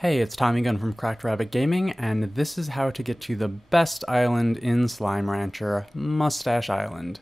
Hey, it's Tommy Gun from Cracked Rabbit Gaming, and this is how to get to the best island in Slime Rancher, Mustache Island,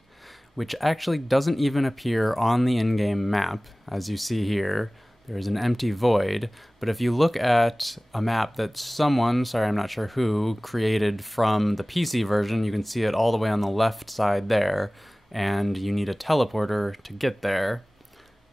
which actually doesn't even appear on the in-game map, as you see here. There's an empty void, but if you look at a map that someone, sorry I'm not sure who, created from the PC version, you can see it all the way on the left side there, and you need a teleporter to get there,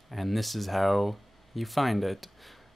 and this is how you find it.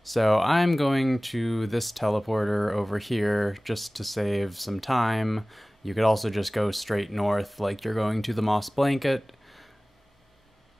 So I'm going to this teleporter over here just to save some time. You could also just go straight north like you're going to the Moss Blanket.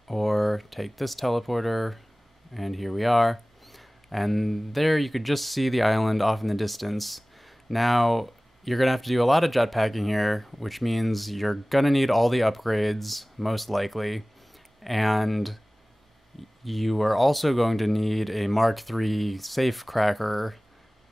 Or take this teleporter, and here we are. And there you could just see the island off in the distance. Now, you're going to have to do a lot of jetpacking here, which means you're going to need all the upgrades, most likely. And you are also going to need a Mark III safe cracker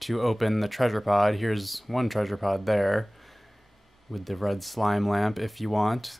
to open the treasure pod. Here's one treasure pod there with the red slime lamp if you want.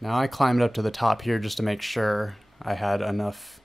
Now I climbed up to the top here just to make sure I had enough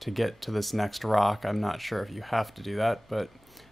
to get to this next rock. I'm not sure if you have to do that, but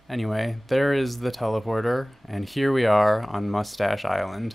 anyway, there is the teleporter, and here we are on Mustache Island.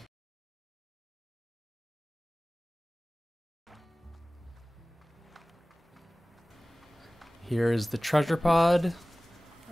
Here is the treasure pod.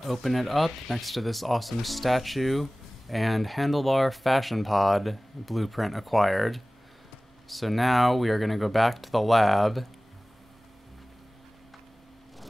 Open it up next to this awesome statue and handlebar fashion pod blueprint acquired. So now we are going to go back to the lab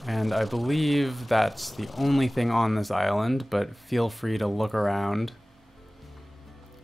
and I believe that's the only thing on this island, but feel free to look around.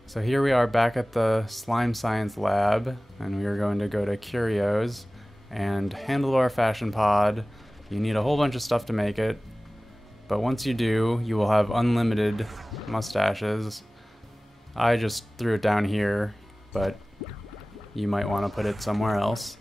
So here we are back at the Slime Science Lab, and we are going to go to Curios and Handlebar Fashion Pod, you need a whole bunch of stuff to make it, but once you do, you will have unlimited mustaches. I just threw it down here, but you might want to put it somewhere else.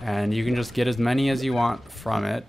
And you can just get as many as you want from it.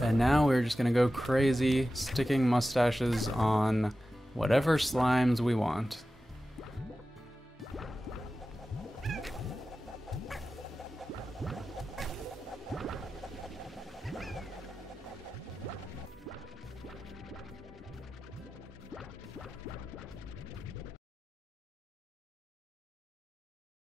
And now we're just going to go crazy, sticking mustaches on whatever slimes we want.